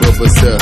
Professeur.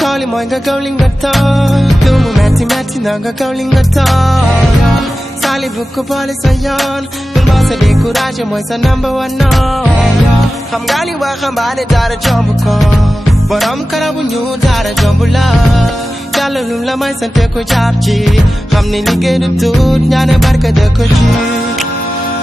Calling mooy nga gaw li nga toog lu mu metti metti na nga gaw li nga toog sali bu ko boole sa yoon bul ma sa number one no xam nga li waxambaane dara jomb ko borom kara bu ñu dara jomb la yàlla lum la may sante ko jaar ci xam ni liggéey du tuut ñaane barka de ko ci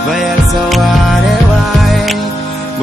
bayal sa waare waay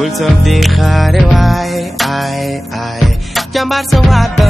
Mulțumim. Fiecare, ai, ai, ai. Jambar să vadă,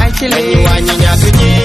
ai ce le Ani wani nya tuji,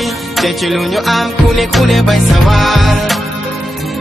te ce lunyo am kune kune bai să var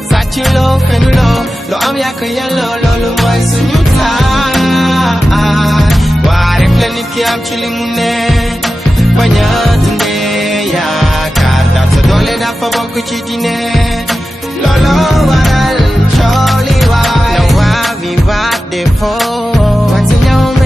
Saci lo, kenu lo, lo am ya că el lo, lo lo mai sunyu ta Oare plănit că am ce limune, banyat ne ya Carta să dole da fă bocu ci dine, lo lo waral, cioi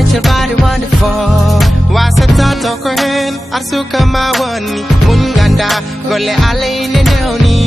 wansinyao mechel wonderful wasatata ko hen arsuka ma woni mun ganda golle allah ine newni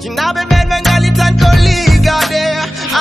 jinnaɓe ɓen ɓe ngali tan ko ligade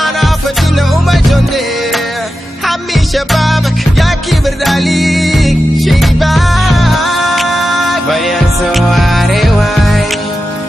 ana fatina uma jonde. Hammi shababak yakiɓirdali shibak bayan soware way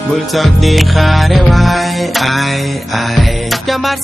bul tok di xaare way ay ay jambar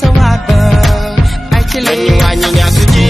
ci lañu wàññi ñaatu ji.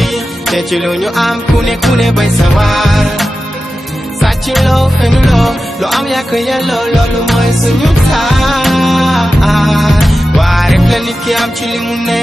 Te ci lu ñu am ku ne ku ne bay sa waar. Sàcc loo fenu loo loo am yàq yelloo loolu mooy suñu taar. Waa rek la nit ki am ci li mu ne.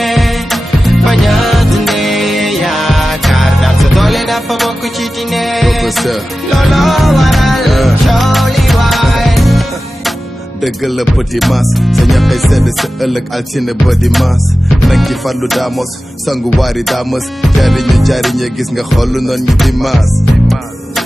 Bañ a dundee yaakaar daal sa doole dafa bokk ci dine looloo dëgg la petit mas sa ñaqay sedd sa ëllëg altine ba dimanche nang ci farlu daamos sangu waari daamos jariñu jariñe gis nga xollu noon ñi dimanche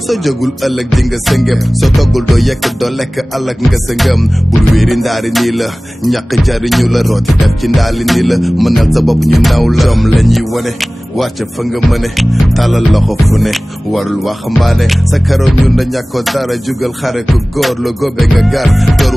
soo jógul ëllëg di nga sëngëm soo toggul doo yekk doo lekk alak nga sëngëm bul wéeri ndaari nii la ñaq jariñu la rooti def ci ndaali nii la mënal sa bopp ñu naw la jom la ñuy wone wàcce fa nga mëne talal loxo fu ne warul waxambaane sa karo ñun da ñàkkoo dara jugal xare ku góor lo góobe nga gar.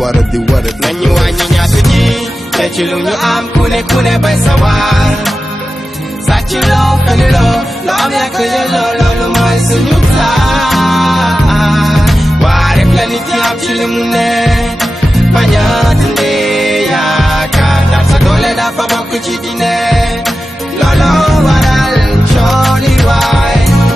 Wara di ware nañu wàññi ñaatu ji te ci lu ñu am ku ne ku ne bay sa waar sàcc loo fenu loo loo am yàq yelloo loolu mooy suñu taar waa rek la nit ki am ci li mu ne bañ a dundee yaakaar ndax sa doole dafa bokk ci di